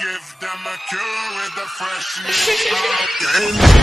give them a cure with a fresh